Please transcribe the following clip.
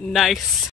Nice.